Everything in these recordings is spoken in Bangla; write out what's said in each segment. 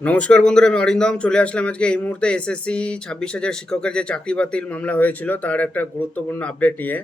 নমস্কার বন্ধুরা, আমি অরিন্দম। চলে আসলাম আজকে এই মুহূর্তে এসএসসি ছাব্বিশ হাজার শিক্ষকের যে চাকরি বাতিল মামলা হয়েছিল, তার একটা গুরুত্বপূর্ণ আপডেট নিয়ে।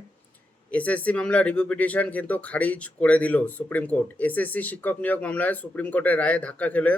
এসএসসি মামলা রিভিউ পিটিশন কিন্তু খারিজ করে দিল সুপ্রিম কোর্ট। এসএসসি শিক্ষক নিয়োগ মামলায় সুপ্রিম কোর্টের রায়ে ধাক্কা খেলে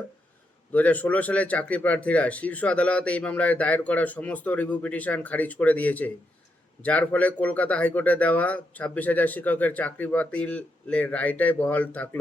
দু হাজার ষোলো সালে চাকরি প্রার্থীরা শীর্ষ আদালত এই মামলায় দায়ের করা সমস্ত রিভিউ পিটিশন খারিজ করে দিয়েছে। যার ফলে কলকাতা হাইকোর্টে দেওয়া ছাব্বিশ হাজার শিক্ষকের চাকরি বাতিলের রায়টাই বহাল থাকল।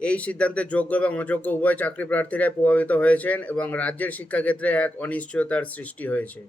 এই সিদ্ধান্তে যোগ্য এবং অযোগ্য উভয় চাকরি প্রার্থীরাই প্রভাবিত হয়েছেন এবং রাজ্যের শিক্ষাক্ষেত্রে এক অনিশ্চয়তার সৃষ্টি হয়েছে।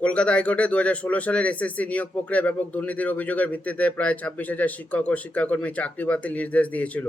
কলকাতা হাইকোর্টে দু হাজার ষোলো সালের এসএসসি নিয়োগ প্রক্রিয়া ব্যাপক দুর্নীতির অভিযোগের ভিত্তিতে প্রায় ছাব্বিশ হাজার শিক্ষক ও শিক্ষাকর্মী চাকরি বাতিল নির্দেশ দিয়েছিল।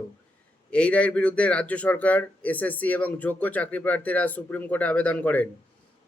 এই রায়ের বিরুদ্ধে রাজ্য সরকার, এসএসসি এবং যোগ্য চাকরি প্রার্থীরা সুপ্রিম কোর্টে আবেদন করেন।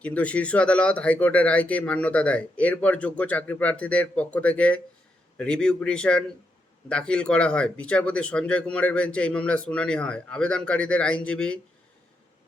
কিন্তু শীর্ষ আদালত হাইকোর্টের রায়কেই মান্যতা দেয়। এরপর যোগ্য চাকরি প্রার্থীদের পক্ষ থেকে রিভিউ পিটিশন দাখিল করা হয়। বিচারপতি সঞ্জয় কুমারের বেঞ্চে এই মামলার শুনানি হয়। আবেদনকারীদের আইনজীবী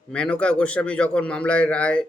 মেনকা গোস্বামী যখন মামলায় রায়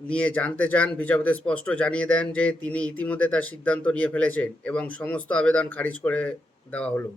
নিয়ে জানতে চান, বিচারপতি স্পষ্ট জানিয়ে দেন যে তিনি ইতিমধ্যে তার সিদ্ধান্ত নিয়ে ফেলেছেন এবং সমস্ত আবেদন খারিজ করে দেওয়া হলো।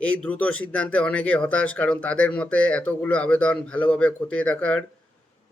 এই দ্রুত সিদ্ধান্তে অনেকে হতাশ, কারণ তাদের মতে এতগুলো আবেদন ভালোভাবে খতিয়ে দেখার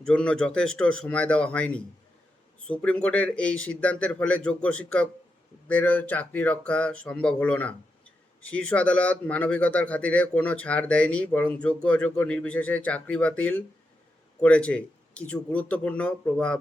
জন্য যথেষ্ট সময় দেওয়া হয়নি। সুপ্রিম কোর্টের এই সিদ্ধান্তের ফলে যোগ্য শিক্ষকদের চাকরি রক্ষা সম্ভব হলো না। শীর্ষ আদালত মানবিকতার খাতিরে কোনো ছাড় দেয়নি, বরং যোগ্য অযোগ্য নির্বিশেষে চাকরি বাতিল করেছে। কিছু গুরুত্বপূর্ণ প্রভাব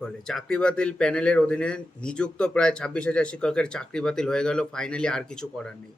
বলে, চাকরি বাতিল প্যানেলের অধীনে নিযুক্ত প্রায় ছাব্বিশ হাজার শিক্ষকের চাকরি বাতিল হয়ে গেল, ফাইনালি আর কিছু করার নেই।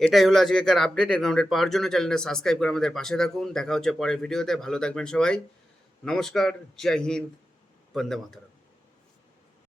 এটাই হলো আজকেকার আপডেট, এর পাওয়ার জন্য চ্যানেলটা সাবস্ক্রাইব করে আমাদের পাশে থাকুন। দেখা হচ্ছে পরের ভিডিওতে, ভালো থাকবেন সবাই। নমস্কার, জয় হিন্দ, বন্দে মাতারম।